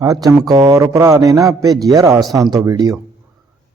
ਆ ਚਮਕੌਰ ਭਰਾ ਨੇ ਨਾ ਭੇਜੀ ਆ ਰਾਜਸਥਾਨ ਤੋਂ ਵੀਡੀਓ।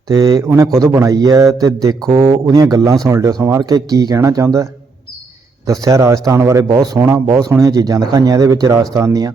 ਤੇ ਉਹਨੇ ਖੁਦ ਬਣਾਈ ਹੈ ਤੇ ਦੇਖੋ ਉਹਦੀਆਂ ਗੱਲਾਂ ਸੁਣ ਲਿਓ ਸਮਾਰ ਕੇ ਕੀ ਕਹਿਣਾ ਚਾਹੁੰਦਾ ਦੱਸਿਆ ਰਾਜਸਥਾਨ ਬਾਰੇ ਬਹੁਤ ਸੋਹਣਾ, ਬਹੁਤ ਸੋਹਣੀਆਂ ਚੀਜ਼ਾਂ ਦਿਖਾਈਆਂ ਇਹਦੇ ਵਿੱਚ ਰਾਜਸਥਾਨ ਦੀਆਂ।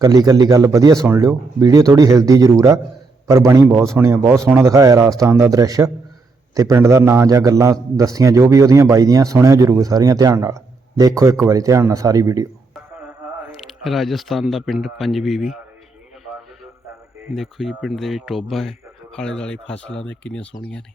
ਕੱਲੀ ਕੱਲੀ ਗੱਲ ਵਧੀਆ ਸੁਣ ਲਿਓ। ਵੀਡੀਓ ਥੋੜੀ ਹਿਲਦੀ ਜ਼ਰੂਰ ਆ, ਪਰ ਬਣੀ ਬਹੁਤ ਸੋਹਣੀ ਆ, ਬਹੁਤ ਸੋਹਣਾ ਦਿਖਾਇਆ ਰਾਜਸਥਾਨ ਦਾ ਦ੍ਰਿਸ਼। ਤੇ ਪਿੰਡ ਦਾ ਨਾਂ ਜਾਂ ਗੱਲਾਂ ਦੱਸੀਆਂ, ਜੋ ਵੀ ਉਹਦੀਆਂ ਬਾਈ ਦੀਆਂ, ਸੁਣਿਓ ਜ਼ਰੂਰ ਸਾਰੀਆਂ ਧਿਆਨ ਨਾਲ। ਦੇਖੋ ਇੱਕ ਵਾਰੀ ਧਿਆਨ ਨਾਲ ਸਾਰੀ ਵੀਡੀਓ। ਰਾਜਸਥਾਨ ਦਾ ਪਿੰਡ ਪੰਜ ਬੀਵੀ। ਦੇਖੋ ਜੀ, ਪਿੰਡ ਦੇ ਵਿੱਚ ਟੋਬਾ ਹੈ। ਆਲੇ ਦਾਲੇ ਫਸਲਾਂ ਨੇ ਕਿੰਨੀਆਂ ਸੋਹਣੀਆਂ ਨੇ।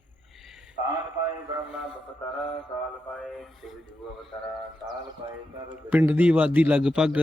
ਪਿੰਡ ਦੀ ਆਬਾਦੀ ਲਗਭਗ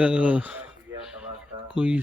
ਕੋਈ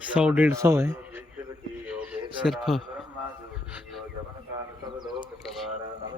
100 150 ਹੈ। ਸਿਰਫ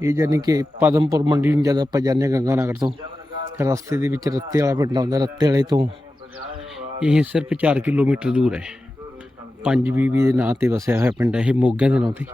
ਇਹ ਜਾਨੀ ਕਿ ਪਦਮਪੁਰ ਮੰਡੀ ਨੂੰ ਜਦ ਆਪਾਂ ਜਾਂਦੇ ਹਾਂ ਗੰਗਾ ਨਗਰ ਤੋਂ, ਰਸਤੇ ਦੇ ਵਿੱਚ ਰੱਤੇ ਵਾਲਾ ਪਿੰਡ ਆਉਂਦਾ, ਰੱਤੇ ਵਾਲੇ ਤੋਂ, ਇਹ ਸਿਰਫ 4 ਕਿਲੋਮੀਟਰ ਦੂਰ ਹੈ। ਪੰਜ ਬੀਬੀ ਦੇ ਨਾਂ ਤੇ ਵਸਿਆ ਹੋਇਆ ਪਿੰਡ ਹੈ ਇਹ, ਮੋਗਿਆਂ ਦੇ ਨਾਂ ਤੇ।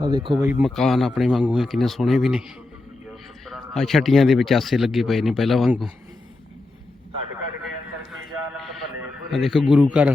ਆ ਦੇਖੋ ਬਈ, ਮਕਾਨ ਆਪਣੇ ਵਾਂਗੂ ਕਿੰਨੇ ਸੋਹਣੇ ਵੀ ਨੇ। ਆ ਛਟੀਆਂ ਦੇ ਵਿੱਚ ਆਸੇ ਲੱਗੇ ਪਏ ਨੇ ਪਹਿਲਾਂ ਵਾਂਗੂ। ਆ ਦੇਖੋ ਗੁਰੂ ਘਰ,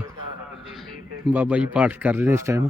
ਬਾਬਾ ਜੀ ਪਾਠ ਕਰ ਰਹੇ ਨੇ ਇਸ ਟਾਈਮ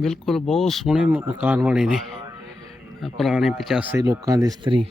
ਬਿਲਕੁਲ ਬਹੁਤ ਸੋਹਣੇ ਮਕਾਨ ਬਣੇ ਨੇ। ਪੁਰਾਣੇ 85 ਲੋਕਾਂ ਦੇ ਇਸਤਰੀ।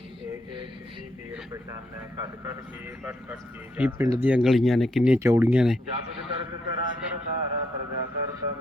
ਇਹ ਪਿੰਡ ਦੀਆਂ ਗਲੀਆਂ ਨੇ, ਕਿੰਨੀਆਂ ਚੌੜੀਆਂ ਨੇ।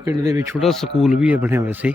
ਪਿੰਡ ਦੇ ਵਿੱਚ ਛੋਟਾ ਸਕੂਲ ਵੀ ਹੈ ਬਣਿਆ ਵੈਸੇ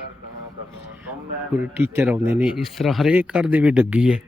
ਪੂਰੇ ਟੀਚਰ ਆਉਂਦੇ ਨੇ। ਇਸ ਤਰ੍ਹਾਂ ਹਰੇਕ ਘਰ ਦੇ ਵਿੱਚ ਡੱਗੀ ਹੈ।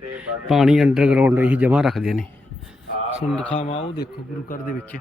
ਪਾਣੀ ਅੰਡਰਗਰਾਉਂਡ ਇਹ ਜਮਾ ਰੱਖਦੇ ਨੇ। ਸੁਣ ਦਿਖਾਵਾਂ ਉਹ ਦੇਖੋ ਗੁਰੂ ਘਰ ਦੇ ਵਿੱਚ।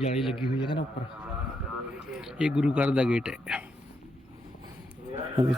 ਜਾਲੀ ਲੱਗੀ ਹੋਈ ਹੈ ਨਾ ਉੱਪਰ। ਇਹ ਗੁਰੂ ਘਰ ਦਾ ਗੇਟ ਹੈ।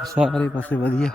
ਸਾਰੇ ਪਾਸੇ ਵਧੀਆ।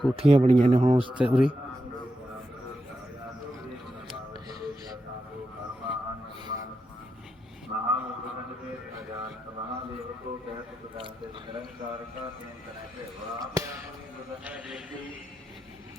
ਕੋਠੀਆਂ ਬਣੀਆਂ ਨੇ ਹੁਣ ਉਸ ਤੇ ਉਰੇ।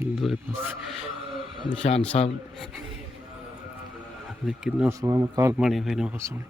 ਦੋਏ ਪਾਸੇ। ਨਿਸ਼ਾਨ ਸਾਹਿਬ। ਦੇ ਕਿੰਨਾ ਸੋਹਣਾ ਮਕਾਨ ਬਣੇ ਹੋਏ ਨੇ ਬਹੁਤ ਸੋਹਣੇ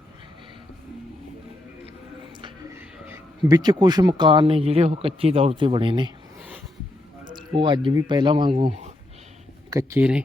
ਵਿੱਚ ਕੁਝ ਮਕਾਨ ਨੇ ਜਿਹੜੇ ਉਹ ਕੱਚੇ ਤੌਰ ਤੇ ਬਣੇ ਨੇ। ਉਹ ਅੱਜ ਵੀ ਪਹਿਲਾਂ ਵਾਂਗੂ ਕੱਚੇ ਨੇ।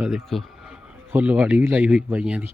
ਆ ਦੇਖੋ ਫੁੱਲਵਾੜੀ ਵੀ ਲਾਈ ਹੋਈ ਬਾਈਆਂ ਦੀ।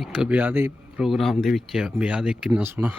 ਇੱਕ ਵਿਆਹ ਦੇ ਪ੍ਰੋਗਰਾਮ ਦੇ ਵਿੱਚ ਵਿਆਹ ਦੇ ਕਿੰਨਾ ਸੋਹਣਾ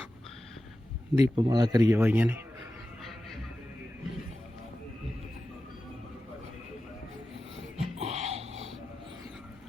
ਦੀਪਮਾਲਾ ਕਰੀ ਬਾਈਆਂ ਨੇ।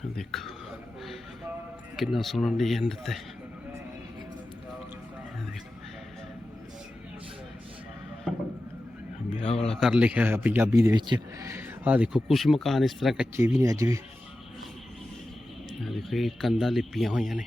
ਆਹ ਦੇਖੋ, ਕਿੰਨਾ ਸੋਹਣਾ ਡਿਜ਼ਾਈਨ ਦਿੱਤਾ ਵਿਆਹ ਵਾਲਾ ਘਰ ਲਿਖਿਆ ਹੋਇਆ ਪੰਜਾਬੀ ਦੇ ਵਿੱਚ। ਆਹ ਦੇਖੋ ਕੁਝ ਮਕਾਨ ਇਸ ਤਰ੍ਹਾਂ ਕੱਚੇ ਵੀ ਨੇ ਅੱਜ ਵੀ। ਆਹ ਦੇਖੋ, ਇਹ ਕੰਧਾਂ ਲਿਪੀਆਂ ਹੋਈਆਂ ਨੇ।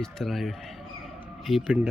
ਇਸ ਤਰ੍ਹਾਂ ਇਹ ਪਿੰਡ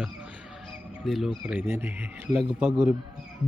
ਦੇ ਲੋਕ ਰਹਿੰਦੇ ਨੇ ਲਗਭਗ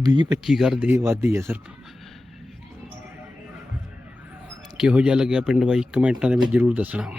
20 25 ਘਰ ਦੀ ਆਬਾਦੀ ਹੈ ਸਿਰਫ। ਕਿਹੋ ਜਿਹਾ ਲੱਗਿਆ ਪਿੰਡ ਬਾਈ? ਕਮੈਂਟਾਂ ਦੇ ਵਿੱਚ ਜਰੂਰ ਦੱਸਣਾ।